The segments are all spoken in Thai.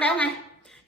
แล้วไง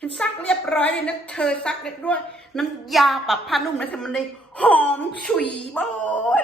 ฉันซักเรียบร้อยเลยนะเธอซักเรียบร้อยน้ำยาปรับผ้านุ่มนะทำมันเลยหอมฉุยบ่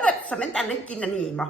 เลยสมันจันเลยกินอันนี้บ่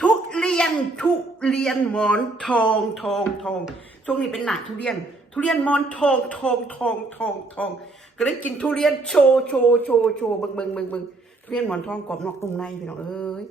ทุเรียนทุเรียนหมอนทองทองทองช่วงนี้เป็นหนาทุเรียน ทุเรียนหมอนทองทองทองทองทองก็เลยกินทุเรียนโชว์โชว์โชว์โชว์เบิ่งเบิ่งเบิ่งเบิ่งทุเรียนหมอนทองกรอบนอกนุ่มในพี่น้องเอ้ย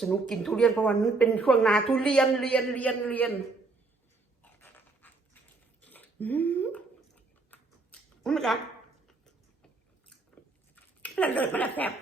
สนุกกินทุเรียนเพราะว่ามันเป็นช่วงหนาทุเรียนเรียนเรียนเรียน อืมอืมจ๊ะเลิศเลิศมาแล้วแซ่บ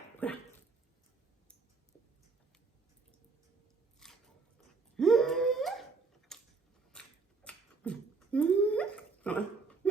อืม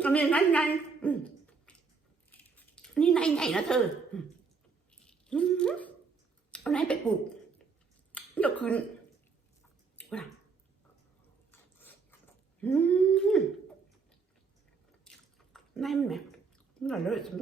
อันนี้ไงไงอืมนี่ไงไงนะเธออืมอืมเอาไหนไปปลูกเดี๋ยวคืนว่าอืม ไงมันเนี่ยมันอร่อยสม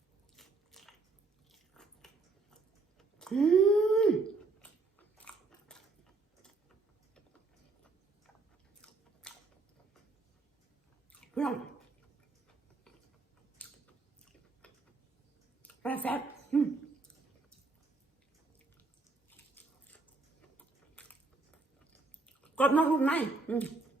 กันอืมพี่น้องแซ่บแซ่บอืมก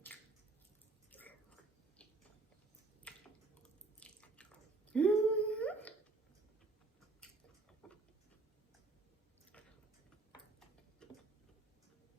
ร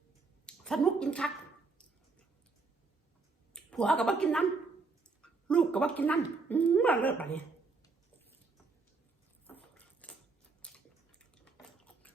อบนอกนุ่มในสนุกกินคักผัวกับว่ากินน้ำลูกก็ว่ากินน้ำมาเลิศปะเนี่ย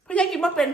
พยังกินว่าเป็น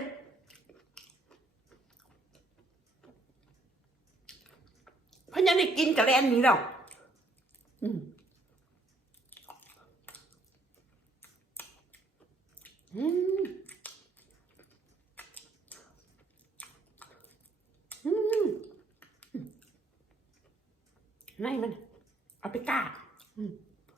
พ่อยังได้กิ นกระแลนนี้แล้วอืมอืมอืมในมัน เอาไปกา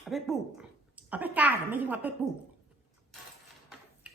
เอาไปปลูก เอาไปกาแต่ไม่ใช่ว่าไปปลูก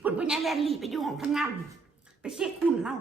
ผลพญาแลนลี่ไปอยู่ของทำงาน ไปเช็คหุ้นเล่า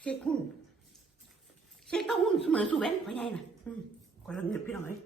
เช็คหุ้น เช็คต้องหุ้นเสมอสู่แบงค์พญาน่ะอืมคนละเงินพี่น้อย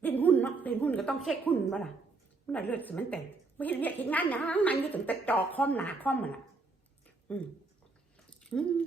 เล่นหุ้นเนาะเล่นหุ้นก็ต้องเช็คหุ้นบ้าล่ะมันน่ะเลือดสมันแต่ไม่เห็นเรียกเห็นงานอย่างนั้นมันอยู่ถึงแต่จอคอมหนาคอมมันอะ อืมอืม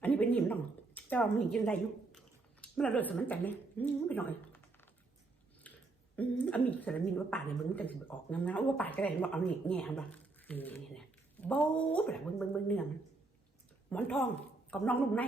อันนี้เป็นนิ่มน้องแต่ว่ามันยังได้อยู่มันระเบิดสมันจังเนี่ยอืมไปหน่อยอืมอามีสารมินว่าป่าเนี่ยมึงกันสิออกงามๆว่าป่าก็ได้ว่าเอานี่แง่ป่ะนี่นี่นี่โบ๊ะไปละเบิ้งเบิ้งเบิ้งเนื้อมันหมอนทอง กับน้องนุ่มใน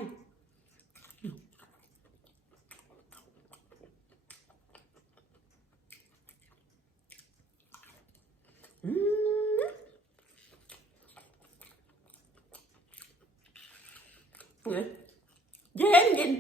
เย็นเย็น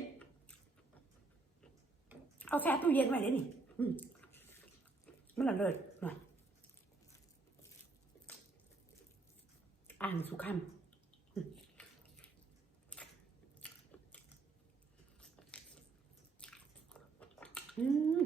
เอาแช่ตู้เย็นไว้เลยนี่มันละเลิศหน่อยอ่านสุขาม มอืม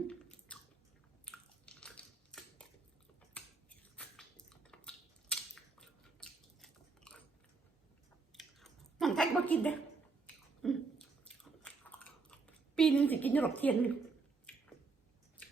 น้องแท็กมากินเด้ปีนึงสิกินหรอกเทียน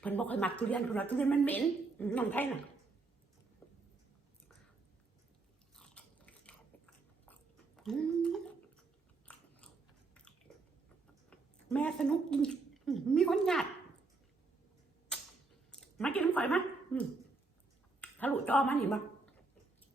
เพิ่นบอกให้มักทุเรียนเพิ่นว่าทุเรียนมันเหม็นน้องไทยน่ะแม่สนุกจริงมีคนหยาด อยมาอืมทะลุจอมานี่มา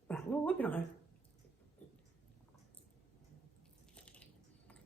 แบบโอ้ยเป็นอะไร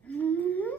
อืม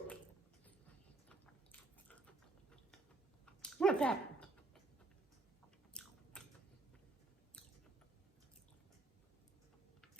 แซ่บ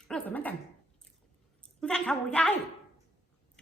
เลิกกันมันกันมันกันเขาบอกยาย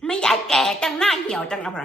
ไม่ยายแก่จังหน้าเหี่ยวจังอะไร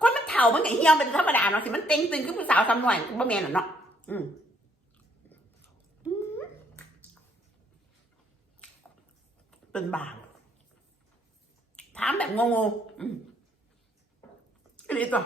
คนมันเฒ่ามันก็เหี่ยวเป็นธรรมดาเนาะสิมันเต็งตึงคือผู้สาวซ้ำหน่อยบ่แม่นน่ะเนาะ อืมอืมเป็นบ่าวทถามแบบงงๆอืมอันนี้ตัว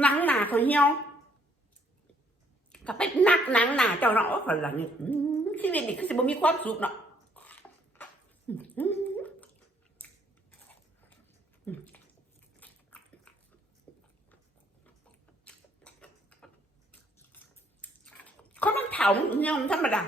หนังหนาเขาเหี่ยวก็ไปนักหนังหนาเจ้าเนาะคนละนี่อืมชีวิตนี่คือสิบ่มีความสุขเนาะอืมอืมอืม เขามันเถามันเหี่ยมันธรรมดา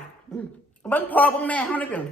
บิ่งพ่อบิ่งแม่เขาได้เปลี่ยน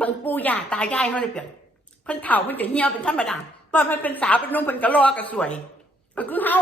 บิ่งปู่ย่าตายายเขาได้เปลี่ยนเพิ่นเถาเพิ่นจะเหี่ยวเป็นธรรมดาตอนเพิ่นเป็นสาวเป็นนุ่มเพิ่นก็รอก็สวยก็คือเฮา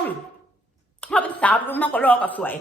เฮาเป็นสาวเป็นนุ่มเฮาก็รอก็สวย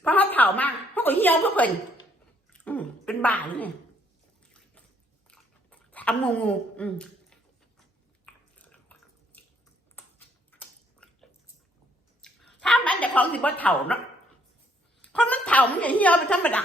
เพราะเฮาเฒ่ามากเฮาก็เหี่ยวเพื่อเพิ่นอืมเป็นบ้าเลยเนี่ยถามงูงูอืมถ้ามันจะของสิบ่เฒ่าเนาะามันเฒ่ามันจะเหี่ยวเป็นธรรมดา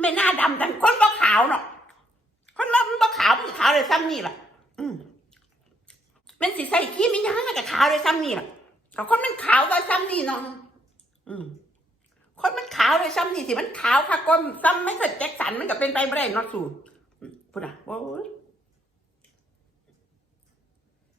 ไม่น่าดำแต่คนบ่ขาวเนาะคนบ่มันบ่ขาวมันขาวเลยซ้ำนี่แหละอืมมันสิใส่ขี้ไม่ยังกับขาวเลยซ้ำนี่แหล่ะก็คนมันขาวก็ซ้ำนี่เนาะอืมคนมันขาวเลยซ้ำนี่สิมันขาวค่ะก้มซ้ำไม่เกิดแจ็คสันมันก็เป็นไปไม่ได้นอสู่อืมพูดอะโอ้ย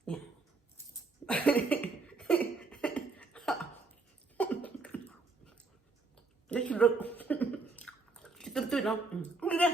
เนี่ย เดี๋ยวคิดลึกตื่นตื่นเนาะอืมนี่เลย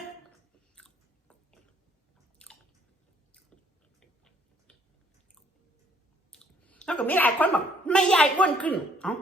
แล้วก็มีหลายคนบอกไม่ยายอ้วนขึ้น เอ้า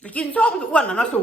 ไปกินโซ่มันจะอ้วนนะนะสู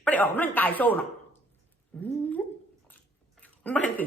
ไม่ได้ออกกำลังกายโซ่เนาะอืมมันไม่เห็นสิ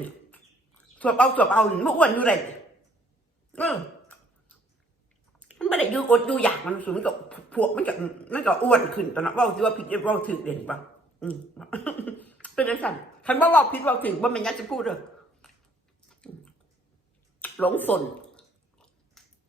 สวบเอาสวบเอาหนิมันอ้วนอยู่เลยเออ ไม่ได้อยูอดอยูอยากมันสูงมันก็พวกมันก็มันก็อ้วนขึ้นตอนนั้นเว่าที่ว่าผิดเว่าถือเด่นปะเป็นอะไรสั่นคันว่าว่าผิดเว่าถือว่าไม่งั้นจะพูดเลยหลงฝน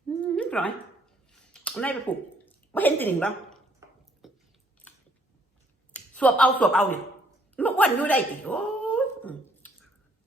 อืมร้อยเอาไหนไปปลูกไม่เห็นติหนึ่งบ้างสวบเอาสวบเอาเนี่ยมันอ้วนอยู่ได้ติโอ้ยอืม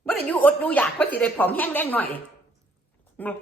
ไม่ได้อยู่อดยู่อยากเพราะสิได้ผอมแห้งแดงหน่อยมา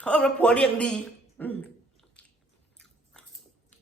เขาเอาผัวเลี้ยงดี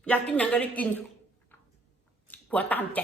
อยากกินอย่างก็ได้กิน ผัวตามใจ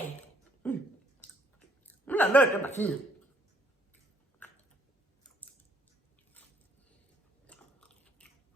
มันละเลิศกันแบบนี้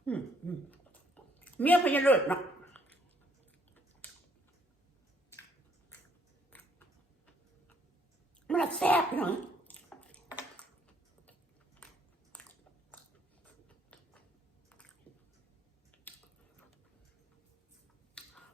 อืมอืมเมียพญาเลิศเนาะมันละแซ่บไปหน่อย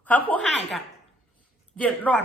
เขาผู้ให้กันเดือดร้อน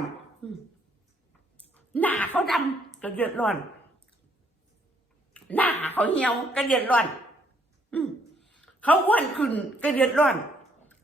หน้าเขาดำก็เดือดร้อน หน้าเขาเหี่ยวก็เดือดร้อนอืเขาอ้วนขึ้นก็เดือดร้อน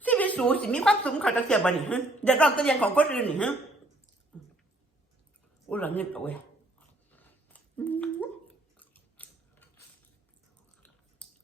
สิไปสูสิมีความสุขเขาจะเสียบันี่ฮะเดือดร้อนตัวเองของคนอื่นนี่ฮะอุ้ยหลังเงินเอาไว้ย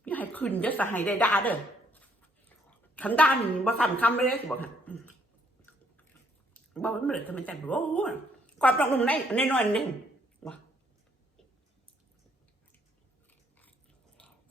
อย่าให้ขึ้นจะสหายได้ด่าเด้อคำด่านี่บ่ซ้ำคำไม่ได้สิบอกฮะ บอกว่ามันเลยทำไมจัดโอ้โหความต้องลงในในน้อยนึงว่ะ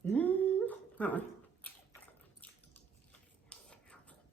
อืมอาไว้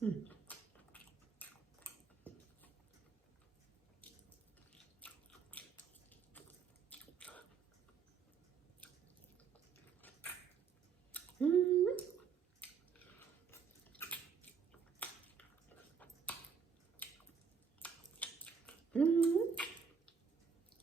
อืมอืม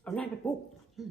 เอาห น้าไปปลุกอืม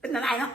เป็นอะไรเนาะ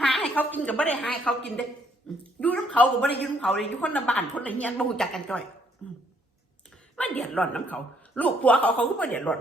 หาให้เขากินกับไม่ได้หาให้เขากินเด้อยู่น้ำเขากับไม่ได้อยู่น้ำเขาเลยอยู่คนละบ้านคนละเฮียนบ่หูจักกันจ่อยมมันเดือดร้อนน้ำเขา ลูกผัวเขาเขาก็ไม่เดือดร้อน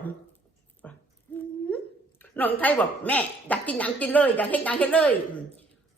น้องไทยบอกแม่อยากกินยังกินเลย อยากเฮ็ดหยังเฮ็ดเลย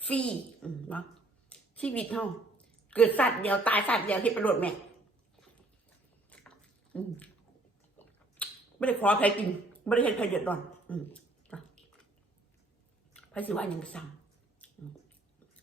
ฟรีเนาะชีวิตเฮาเกิดสัตว์เดียวตายสัตว์เดียวที่ประโยชน์แม่ ไม่ได้ขอใครกินไม่ได้เห็นใครเดือดร้อนอืมจ้ะสิว่าหยังสั่ง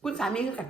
คุณสามีคือกัน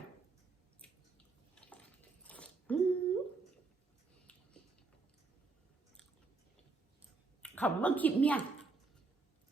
ขาเบิ่งคลิปเมีย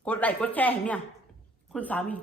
กดไลค์กดแชร์ให้เมียคุณสามี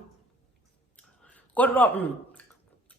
กดรอบ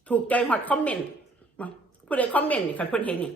ถูกใจฮอตคอมเมนต์มาผู้ใดคอมเมนต์นี่คันเพิ่อนเห็นนี่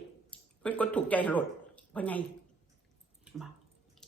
เพิ่อนกดถูกใจหลดว่าไง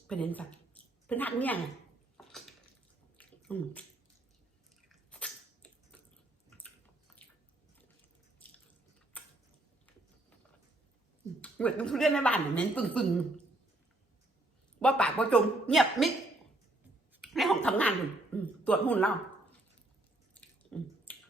เป็นเห็นสักเป็นหักเมี่ยไงอืมเหมือนทุเรียนในบ้านเนี่ยเน้นปึงๆบ่ปากบ่จมเงียบมิดในห้องทำงานอยู่อืมตรวจหุ่นเรา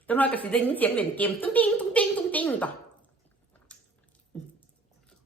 จังน้อยก็สิได้ยินเสียงเล่นเกมตุ้งติ้งตุ้งติ้งตุ้งติ้งต่อ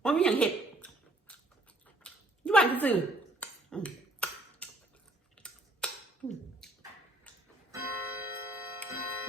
ว่ามีอย่างเห็ดยู่บ้านซื่อๆอื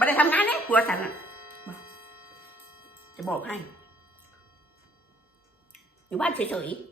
ไม่ได้ทำงานเนี่ยผัวฉันอะจะบอกให้ อยู่บ้านเฉยๆ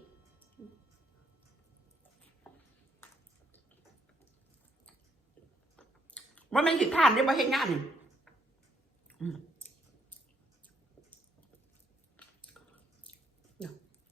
ว่ามันขี้ข้านได้บ่เฮ็ดงานนี่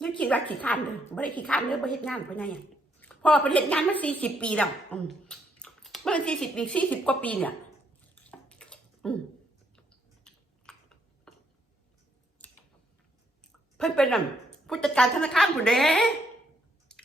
ยังคิดว่าขี้ข้านเลยไม่ได้ขี้ข้านเลยบ่เฮ็ดงานเพราะไงอะเพอประเทศงานมาสี่สิบปีแล้วอืมเมื่อสี่สิบปีสี่สิบกว่าปีเนี่ย อืม เพิ่นเป็นผู้จัดการธนาคารผู้เด้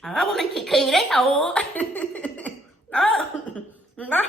เออว่ามันขี้ขี้ได้เขาเออเออ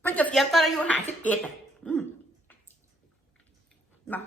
เพิ่นจะเสียตอนอายุห้าสิบเจ็ดอะอืมา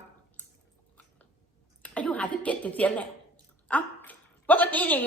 อายุห้าสิบเจ็ดจะเสียแล้วเอ้าปกตินี่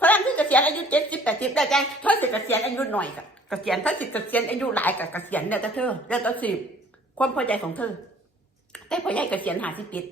ฝรั่งที่เกษียณอายุเจ็ดสิบแปดสิบได้แต่ถ้าสิเกษียณอายุหน่อยกับเกษียณถ้าสิเกษียณอายุหลายกับเกษียณแล้วแต่เธอแล้วแต่สิบ ความพอใจของเธอ แต่พ่อใหญ่เกษียณหาสิบเจ็ด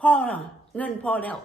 พ่อเหรอเงินพ่อแล้ว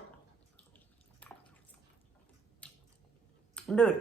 เดิด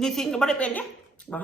นี่สินก็ไม่ได้เป็นเนี่ยบ้า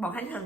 บอกให้เธอ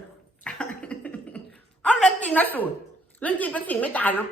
เอาเรื่องจริงนะสูตรเรื่องจริงเป็นสิ่งไม่ตายเนาะ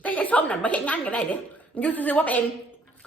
แต่ยายส้มน่ะมาเห็นงานกันได้เด้อยูซื้อว่าเป็น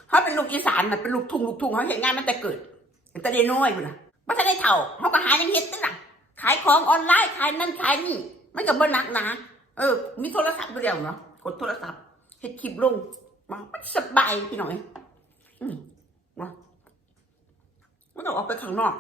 เขาเป็นลูกอีสานน่ะเป็นลูกทุ่งลูกทุ่งเขาเห็นงานมันแต่เกิดแต่เด็น้อยพุ่นะมันจะได้เท่าเขาก็หายังเฮ็ดตั้งหลังขายของออนไลน์ขายนั่นขายนี่มันก็บ่หนักนาเออ มีโทรศัพท์เดียวเนาะกดโทรศัพท์เฮ็ดคลิปลงมันสบายพี่หน้อย อืมว่า ออกไปข้างนอก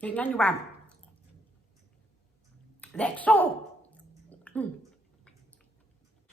เห็นงานอยู่บ้านแดกโซ่อืม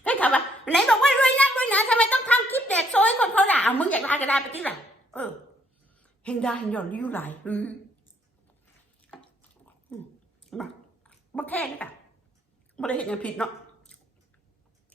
ได้ข่าวว่าไหนบอกว่ารวยนักรวยหนาทำไมต้องทำคลิปแดกโซ่ให้คนเขาด่าเอามึงอยากด่าก็ด่าไปที่ไหนเออเห็นได้เห็นหย่อนริ้วไหลอืมอืมมามาแค่นี้ค่ะไม่ได้เห็นอย่างผิดเนาะ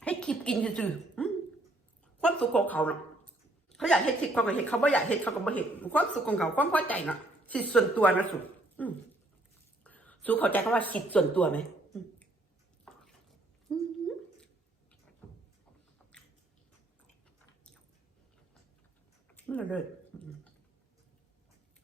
ให้คลิปกินซื่อๆความสุขของเขาเนาะ เขาอยากเห็นคลิปเขาก็เห็นเขาไม่อยากเห็นเขาก็ไม่เห็นความสุขของเขาความพอใจเนาะสิทธิส่วนตัวนะสุสุเข้าใจคำว่าสิทธิส่วนตัวไหมอืมอืมนั่นเลย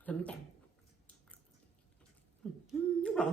สมแต่งอืมอืมหรอ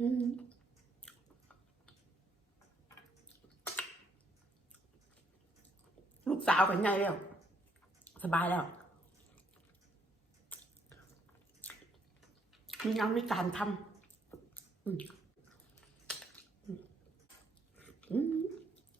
อืม กสาวกันใหญ่แล้วสบายแล้วมีงานมีการทำอืมอืมอืม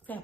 แซ่บ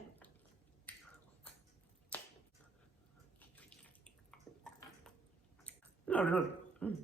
อร่อยอืม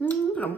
อืมขนม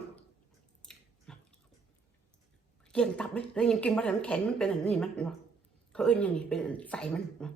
เกี่ยงตับเลยแล้วยังกินมาแต่น้ำแข็งมันเป็นอย่างนี้มั้ยเห็นปะ เขาเอิ้นอย่างนี้เป็นใส่มันเนาะ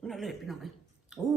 มันอร่อยไปหน่อยโอ้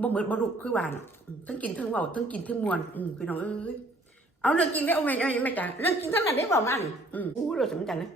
บ่เหมือนบะลุกคือหวานอะอืมทั้งกินทั้งเบาทั้งกินทั้งมวนอืมพี่น้องเอ้ยเอาเรื่องกินได้เอาไม่เอาไม่จ้ะเรื่องกินทั้งนั้นได้เบามากนี่อืมอู้เราสนใจนะ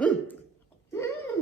อืมอืม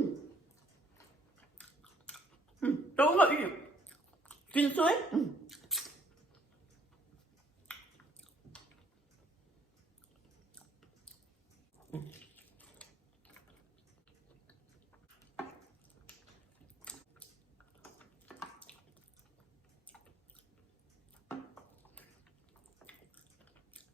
อืมโตก็อีกกินสวยอืม